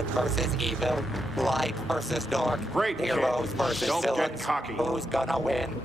Good versus evil. Light versus dark. Great, kid. Heroes versus Don't get villains. cocky. Who's gonna win?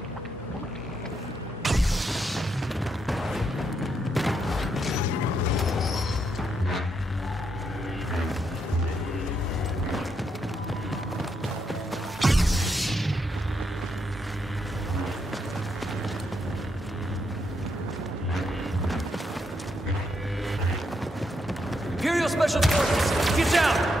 Imperial Special Forces, get down!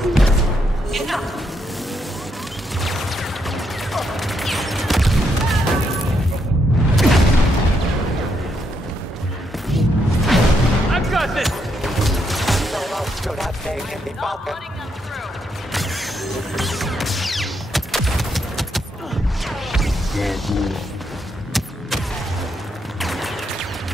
Enough! I've got this!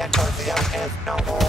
Identity is no more.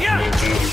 Yeah!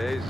Days.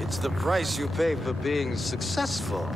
It's the price you pay for being successful.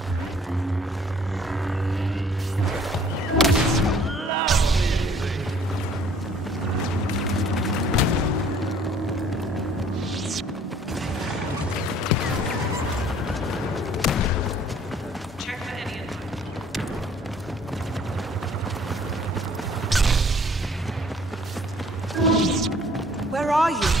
Are you?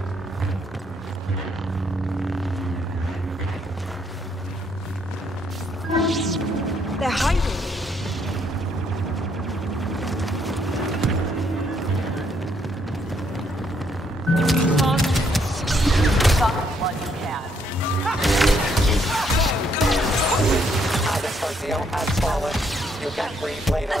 Identity has fallen. You can breathe later.